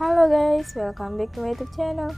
guys, welcome back to my youtube channel.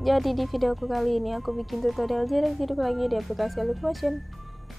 Jadi di videoku kali ini aku bikin tutorial jarak hidup lagi di aplikasi Motion.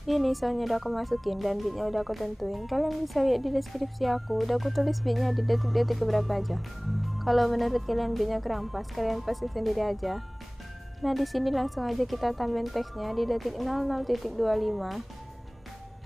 Ini soalnya udah aku masukin dan bitnya udah aku tentuin. Kalian bisa lihat di deskripsi aku, udah aku tulis bitnya di detik-detik keberapa aja. Kalau menurut kalian bitnya kurang pas, kalian pasti sendiri aja. Nah di sini langsung aja kita tambahin teksnya di detik 00.25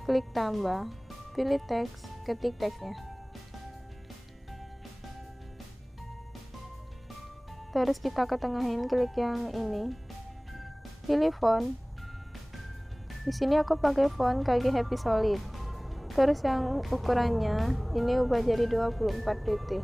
Klik tambah, pilih teks, ketik teksnya terus kita ketengahin klik yang ini. Pilih font. Di sini aku pakai font KG Happy Solid. Terus yang ukurannya ini ubah jadi 24 pt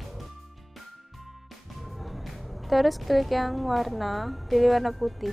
terus klik yang warna pilih warna putih.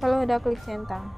Kalau udah klik centang.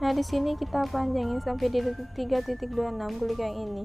Nah di sini kita panjangin sampai di detik 3.26 klik yang ini.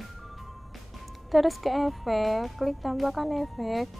Terus ke efek klik tambahkan efek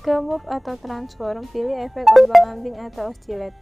ke move atau transform, pilih efek ombang-ambing atau oscillate.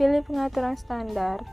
Pilih pengaturan standar.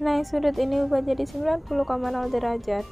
Yang sudut ini ubah jadi 90,0 derajat.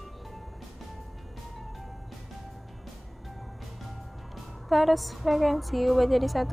Terus frekuensi ubah jadi 1,00.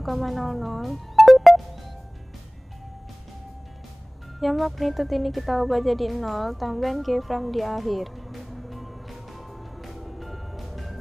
Yang magnitude ini kita ubah jadi 0, tambahin keyframe di akhir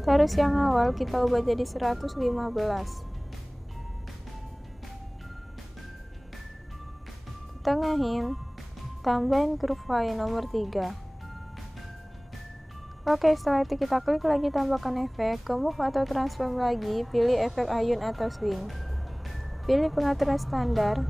terus yang awal kita ubah jadi 115 tengahin tambahin kurva yang nomor 3 oke setelah itu kita klik lagi tambahkan efek ke move atau transform lagi pilih efek ayun atau swing. Pilih pengaturan standar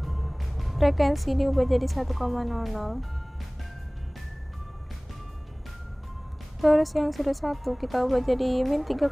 frekuensi diubah jadi 1,00 terus yang sudut satu kita ubah jadi min 3,0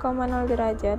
derajat.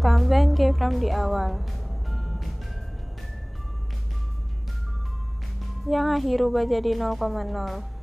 Tambahin keyframe di awal. Yang akhir ubah jadi 0,0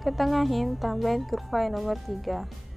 ketengahin tambahin kurva yang nomor 3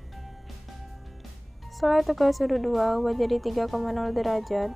setelah itu ke sudut 2 ubah jadi 3,0 derajat.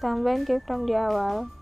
Tambahin keyframe di awal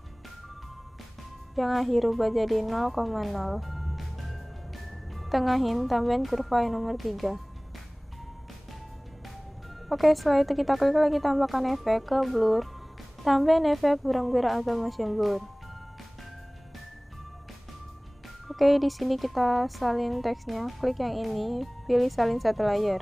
yang akhir rubah jadi 0,0 tengahin tambahin kurva yang nomor 3 oke setelah itu kita klik lagi tambahkan efek ke blur. Tambahin efek burung gerak atau motion blur. Oke di sini kita salin teksnya. Klik yang ini pilih salin satu layer.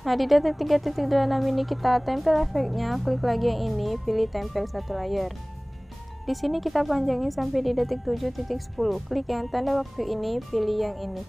Nah, di detik 3.26 ini kita tempel efeknya, klik lagi yang ini, pilih tempel satu layer. Di sini kita panjangin sampai di detik 7.10. Klik yang tanda waktu ini, pilih yang ini.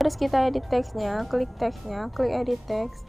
Terus kita edit teksnya, klik teksnya, klik edit teks,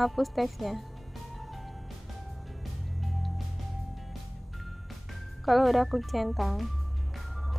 hapus teksnya. Kalau udah klik centang.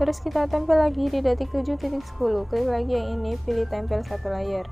Terus kita tempel lagi di detik 7.10. Klik lagi yang ini, pilih tempel satu layer.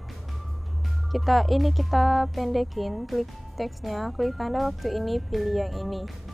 Kita ini kita pendekin, klik teksnya, klik tanda waktu ini, pilih yang ini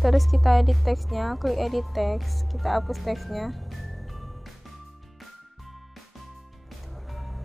terus kita edit teksnya klik edit teks kita hapus teksnya.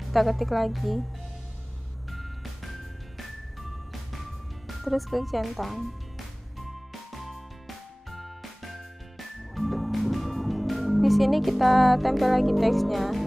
Kita ketik lagi. Terus klik centang. Di sini kita tempel lagi teksnya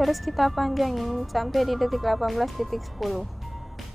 terus kita panjangin sampai di detik 18.10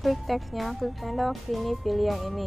klik teksnya klik tanda waktu ini pilih yang ini.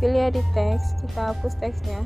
Pilih edit teks kita hapus teksnya.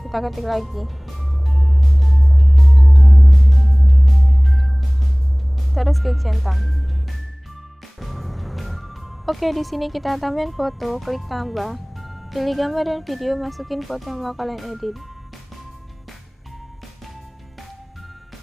Kita ketik lagi. Terus klik centang. Oke di sini kita tambahin foto klik tambah. Pilih gambar dan video masukin foto yang mau kalian edit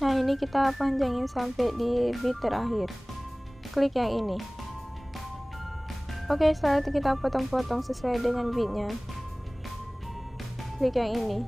nah ini kita panjangin sampai di bit terakhir. Klik yang ini. Oke setelah itu kita potong-potong sesuai dengan bitnya. Klik yang ini.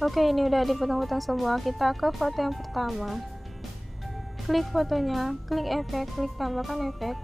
Oke ini udah dipotong-potong semua. Kita ke foto yang pertama klik fotonya, klik efek, klik tambahkan efek,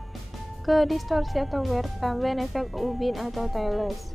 Ke distorsi atau warp, tambahin efek ubin atau tailless.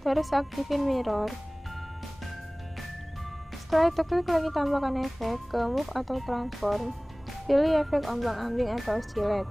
Terus aktifin mirror. Setelah itu klik lagi tambahkan efek ke move atau transform. Pilih efek ombang-ambing atau oscillate.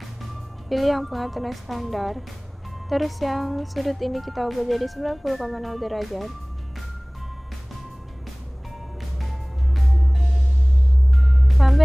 Pilih yang pengaturan standar. Terus yang sudut ini kita ubah jadi 90,0 derajat.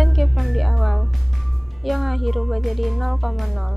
Tambahin keyframe di awal. Yang akhir ubah jadi 0,0.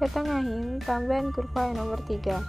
ketengahin tambahin kurva yang nomor 3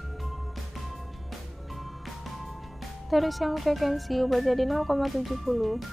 terus yang frekuensi ubah jadi 0,70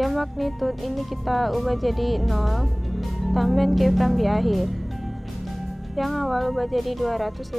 yang magnitude ini kita ubah jadi 0 tambahin keyframe di akhir yang awal ubah jadi 205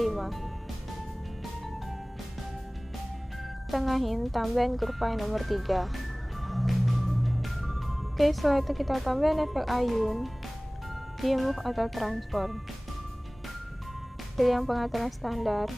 tengahin tambahin kurva yang nomor 3 oke setelah itu kita tambahin efek ayun. Di move atau transform. Pilih yang pengaturan standar.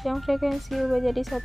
Yang frekuensi ubah jadi 1,00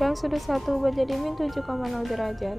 yang sudut 1 ubah jadi min 7,0 derajat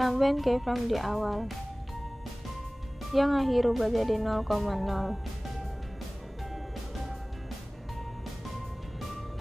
tambahin keyframe di awal? Yang akhir ubah jadi 0,0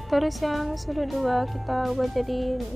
terus yang sudut 2 kita ubah jadi 0,0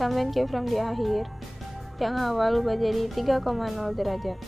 tambahin keyframe di akhir? Yang awal ubah jadi 3,0 derajat.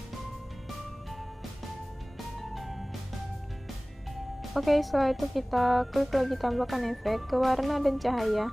Oke setelah itu kita klik lagi tambahkan efek ke warna dan cahaya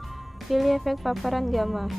pilih efek paparan gamma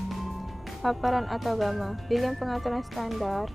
paparan atau gamma pilih pengaturan standar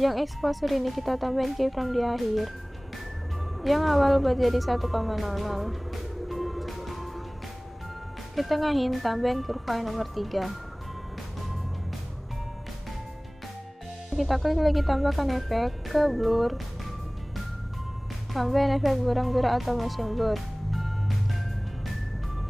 yang exposure ini kita tambahin keyframe di akhir yang awal ubah jadi 1,00 Ketengahin tambahin kurva nomor 3. Kita klik lagi tambahkan efek ke blur. Tambahin efek burang gerak atau motion blur.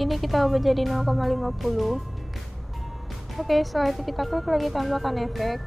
Ini kita ubah jadi 0,50. Oke, setelah itu kita klik lagi tambahkan efek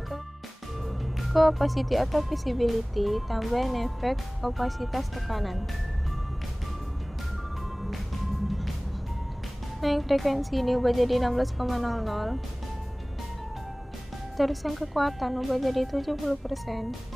ke opacity atau visibility, tambahin efek opasitas tekanan. naik frekuensi ini ubah jadi 16,00 terus yang kekuatan ubah jadi 70%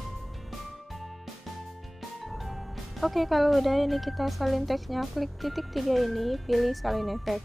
oke kalau udah ini kita salin teksnya klik titik tiga ini pilih salin efek.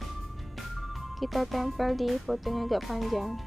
Kita tempel di fotonya agak panjang.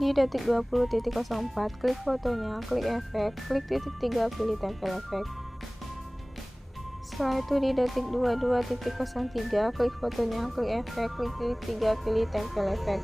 Di detik 20.04 klik fotonya klik efek klik titik tiga pilih tempel efek. Setelah itu di detik 22.03 klik fotonya klik efek klik titik 3 pilih tempel efek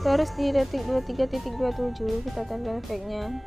terus di detik 23.27 kita tempel efeknya.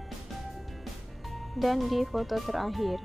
Dan di foto terakhir.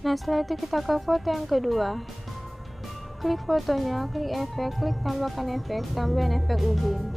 Nah setelah itu kita ke foto yang kedua. Klik fotonya klik efek klik tambahkan efek tambahin efek ubin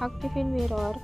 aktifin mirror.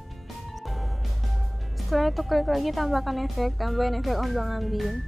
Setelah itu klik lagi tambahkan efek tambahin efek ombang ambing.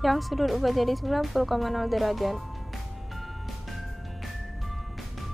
Yang sudut ubah jadi 90,0 derajat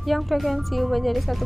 yang frekuensi ubah jadi 1,00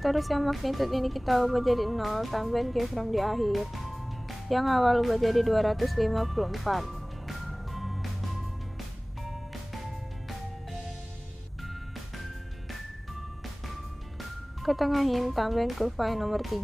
terus yang magnitude ini kita ubah jadi 0 tambahin keyframe di akhir. Yang awal ubah jadi 254 ketengahin tambahin kurva yang nomor 3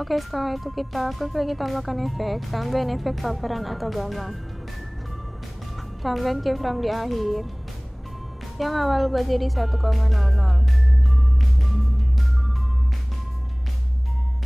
oke setelah itu kita klik lagi tambahkan efek tambahin efek paparan atau gamma tambahin keyframe di akhir. Yang awal ubah jadi 1,00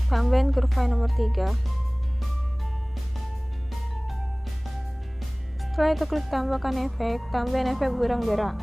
tambahin kurva nomor 3 setelah itu klik tambahkan efek tambahin efek burang gerak.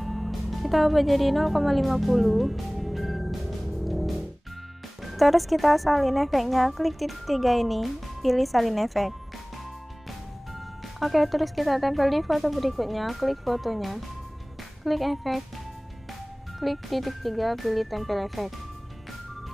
Kita ubah jadi 0,50 terus kita salin efeknya klik titik tiga ini pilih salin efek oke terus kita tempel di foto berikutnya. Klik fotonya. Klik efek. Klik titik tiga pilih tempel efek.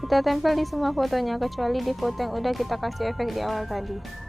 Kita tempel di semua fotonya kecuali di foto yang udah kita kasih efek di awal tadi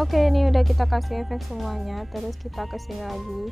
Oke, ini udah kita kasih efek semuanya. Terus kita ke sini lagi.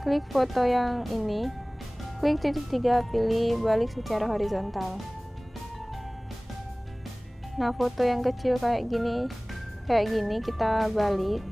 Klik foto yang ini. Klik titik tiga, pilih balik secara horizontal. Nah, foto yang kecil kayak gini, kayak gini kita balik.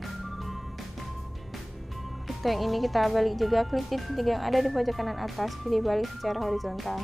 Foto yang ini kita balik juga. Klik titik tiga yang ada di pojok kanan atas, pilih balik secara horizontal.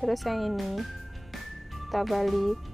Terus yang ini kita balik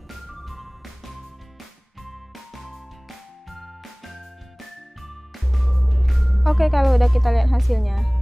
Oke, kalau udah kita lihat hasilnya.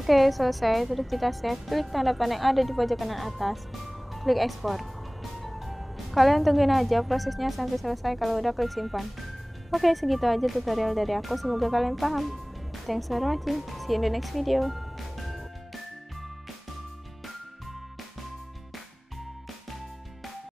Oke, selesai. Terus kita save. Klik tanda panah yang ada di pojok kanan atas. Klik ekspor. Kalian tungguin aja prosesnya sampai selesai kalau udah klik simpan. Oke, segitu aja tutorial dari aku. Semoga kalian paham. Thanks for watching. See you in the next video.